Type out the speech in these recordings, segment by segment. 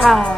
Ha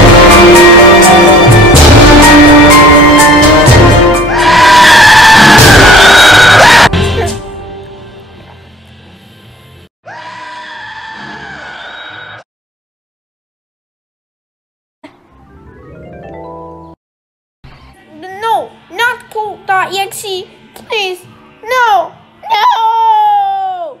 not cool.exe. Please, no, no!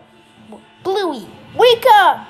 Bluey, wake up!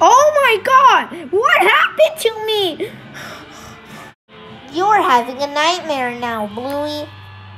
Oh my god, what happened to me? You're having a nightmare now, Bluey.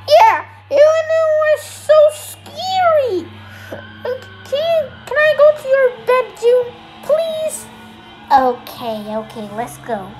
Yeah, and it was so scary. Can, can I go to your bedroom, please? Okay, okay, let's go.